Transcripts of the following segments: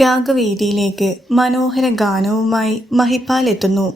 രാഗവേദിയിലേക്ക് മനോഹര ഗാനവുമായി മഹിപാൽ എത്തുന്നു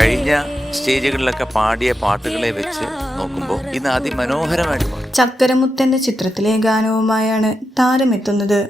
കഴിഞ്ഞ സ്റ്റേജുകളിലൊക്കെ പാടിയ പാട്ടുകളെ വെച്ച് നോക്കുമ്പോൾ ഇന്ന് അതിമനോഹരമായിട്ട് പാടി ചക്കരമുത്തന്റെ ചിത്രത്തിലെ ഗാനവുമായാണ് താരമെത്തുന്നത്.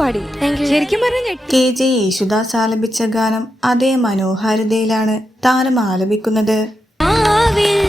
പാടി. ശരിക്കും പറഞ്ഞ കെ ജെ യേശുദാസ് ആലപിച്ച ഗാനം അതേ മനോഹാരിതയിലാണ് താരം ആലപിക്കുന്നത്. ആവിൽ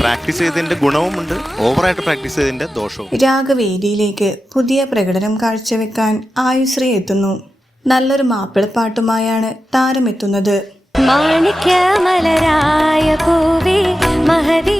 പ്രാക്ടീസ് ചെയ്തതിന്റെ ഗുണവുമുണ്ട്. ഓവറായിട്ട് പ്രാക്ടീസ് ചെയ്തതിന്റെ ദോഷവും രാഗവേദിയിലേക്ക് പുതിയ പ്രകടനം കാഴ്ചവെക്കാൻ ആയുശ്രീ എത്തുന്നു. നല്ലൊരു മാപ്പിളപ്പാട്ടുമായാണ് താരമെത്തുന്നത്.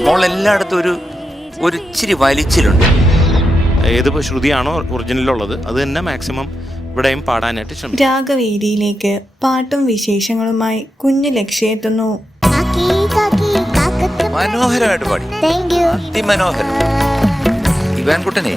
മോൾ എല്ലായിടത്തും ഒരു ഒരു ഇച്ചിരി വലിച്ചിലുണ്ട്. ഏത് ശ്രുതിയാണോ ഒറിജിനലുള്ളത് അത് തന്നെ മാക്സിമം ഇവിടെയും പാടാനായിട്ട് ശ്രമിക്കും. രാഗവേദിയിലേക്ക് പാട്ടും വിശേഷങ്ങളുമായി കുഞ്ഞു ലക്ഷ്യ എത്തുന്നു. മനോഹരമായിട്ട് പാടി. അതിമനോഹരം. ഇവാൻകുട്ടനെ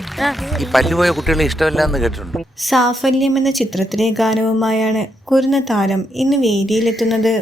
ഈ പല്ലുപോയ കുട്ടികളെ ഇഷ്ടമല്ല എന്ന് കേട്ടിട്ടുണ്ട്. സാഫല്യം എന്ന ചിത്രത്തിലെ ഗാനവുമായാണ് കുരുന്ന താരം ഇന്ന് വേദിയിലെത്തുന്നത്.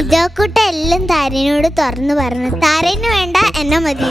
ഇതോക്കുട്ട എല്ലാം താരനോട് തുറന്നു പറഞ്ഞു. താരന് വേണ്ട എന്നെ മതി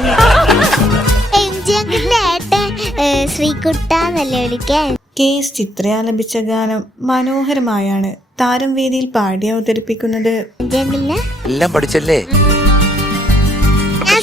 എം ജി അങ്കിളിന്റെ ഏട്ടൻ ശ്രീകുട്ട എന്നല്ലേ വിളിക്കാൻ കെ എസ് ചിത്ര ആലപിച്ച ഗാനം മനോഹരമായാണ് താരം വേദിയിൽ പാടി അവതരിപ്പിക്കുന്നത്. എല്ലാം പഠിച്ചല്ലേ?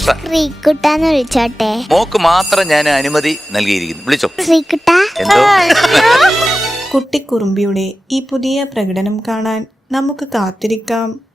ശ്രീകുട്ട എന്ന് വിളിച്ചോട്ടെ. മോക്ക് മാത്രം ഞാൻ അനുമതി നൽകിയിരിക്കുന്നു. വിളിച്ചോ? ശ്രീകുട്ട എന്തോ? കുട്ടിക്കുറുമ്പിയുടെ ഈ പുതിയ പ്രകടനം കാണാൻ നമുക്ക് കാത്തിരിക്കാം.